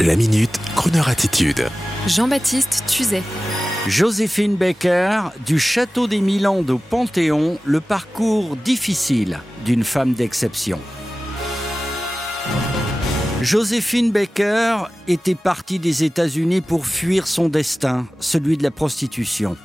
La minute, Kroneur attitude. Jean-Baptiste Tuzet. Joséphine Baker, du château des Milandes au Panthéon, le parcours difficile d'une femme d'exception. Joséphine Baker était partie des États-Unis pour fuir son destin, celui de la prostitution.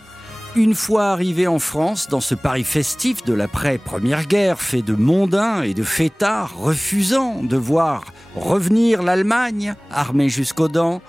Une fois arrivée en France, dans ce Paris festif de l'après-première guerre, fait de mondains et de fêtards, refusant de voir revenir l'Allemagne, armée jusqu'aux dents,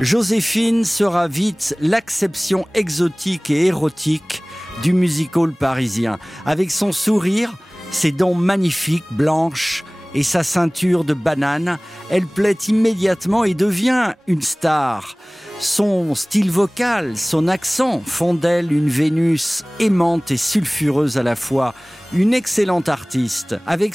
Joséphine sera vite l'acception exotique et érotique du musical parisien. Avec son sourire, ses dents magnifiques, blanches, et sa ceinture de banane, elle plaît immédiatement et devient une star. Son style vocal, son accent font d'elle une Vénus aimante et sulfureuse à la fois, une excellente artiste. Avec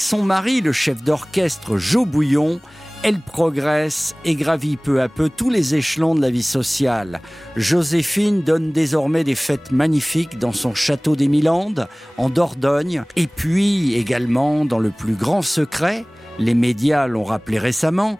son mari, le chef d'orchestre Joe Bouillon, elle progresse et gravit peu à peu tous les échelons de la vie sociale. Joséphine donne désormais des fêtes magnifiques dans son château des Milandes, en Dordogne, et puis également dans le plus grand secret, les médias l'ont rappelé récemment,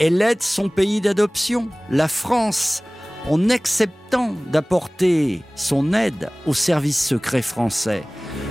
elle aide son pays d'adoption, la France, en acceptant d'apporter son aide au service secret français.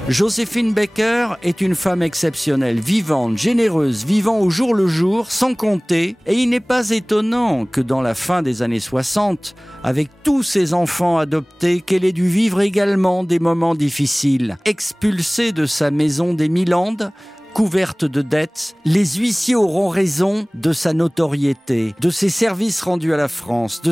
Joséphine Baker est une femme exceptionnelle, vivante, généreuse, vivant au jour le jour, sans compter, et il n'est pas étonnant que dans la fin des années 60, avec tous ses enfants adoptés, qu'elle ait dû vivre également des moments difficiles. Expulsée de sa maison des Milandes, couverte de dettes, les huissiers auront raison de sa notoriété, de ses services rendus à la France, de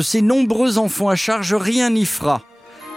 ses nombreux enfants à charge, rien n'y fera.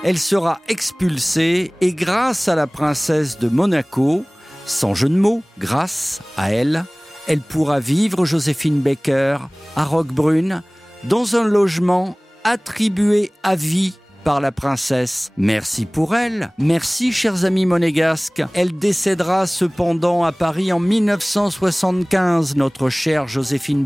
Elle sera expulsée et grâce à la princesse de Monaco, sans jeu de mots, grâce à elle, elle pourra vivre Joséphine Baker à Roquebrune dans un logement attribué à vie par la princesse. Merci pour elle. Merci, chers amis monégasques. Elle décédera cependant à Paris en 1975, notre chère Joséphine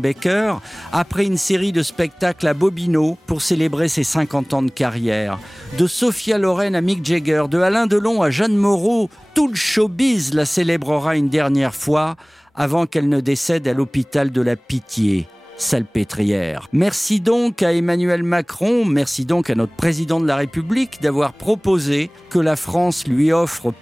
Baker, après une série de spectacles à Bobino pour célébrer ses 50 ans de carrière. De Sophia Loren à Mick Jagger, de Alain Delon à Jeanne Moreau, tout le showbiz la célébrera une dernière fois avant qu'elle ne décède à l'hôpital de la Pitié salpêtrière. Merci donc à Emmanuel Macron, merci donc à notre président de la République d'avoir proposé que la France lui offre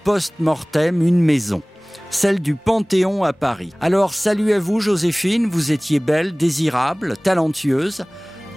post-mortem une maison celle du Panthéon à Paris. Alors salut à vous Joséphine, vous étiez belle, désirable, talentueuse.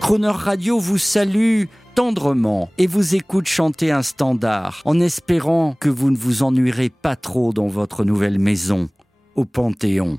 Croner Radio vous salue tendrement et vous écoute chanter un standard en espérant que vous ne vous ennuierez pas trop dans votre nouvelle maison au Panthéon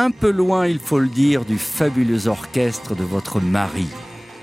un peu loin, il faut le dire, du fabuleux orchestre de votre mari,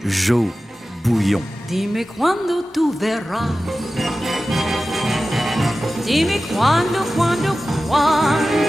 Joe Bouillon. Dimmi quando tu verrai. Dimmi quando, quando, quando.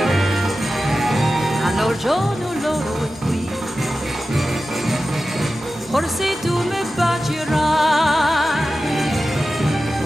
Hanno giorno loro qui. Forse tu mi bacierai.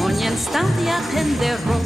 Ogni istante attenderò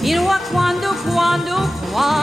fino a quando, quando, quando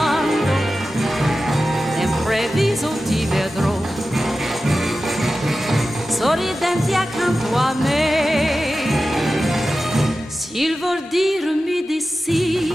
sorridenti accanto a me. S'il vuol dirmi di sì,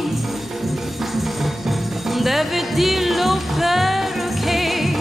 deve dirlo perché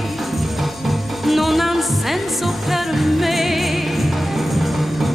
non ha senso per me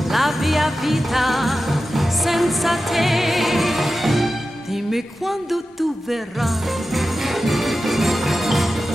la mia vita senza te. Dimmi quando tu verrai.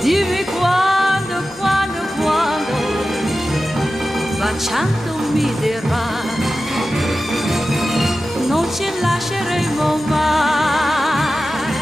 Dimmi quando, baciando mi dirai. Non ci lasceremo mai.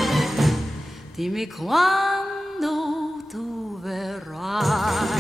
Dimmi quando tu verrai.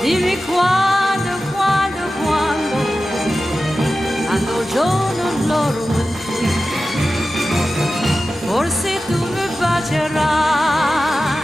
Dimmi quando, quando, quando, quando il giorno loro forse tu mi bacerai,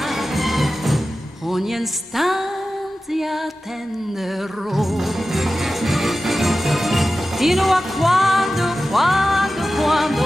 ogni istante attenderò, fino a quando, quando, quando,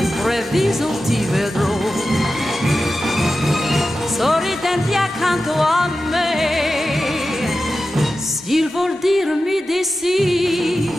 improvviso ti vedrò, sorridenti accanto a me, s'il vuol dirmi di sì,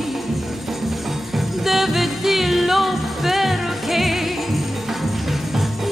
deve dirlo perché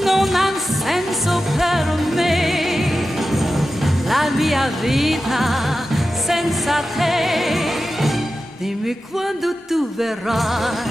non ha senso per me la vita senza te. Dimmi quando tu verrai.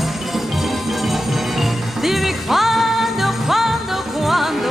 Dimmi quando, quando, quando,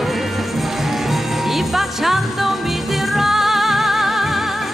ti baciando mi dirai,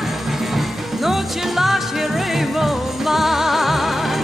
non ci lasceremo mai,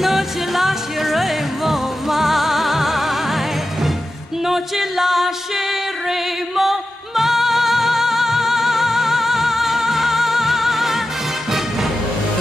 non ci lasceremo mai, non ci lasceremo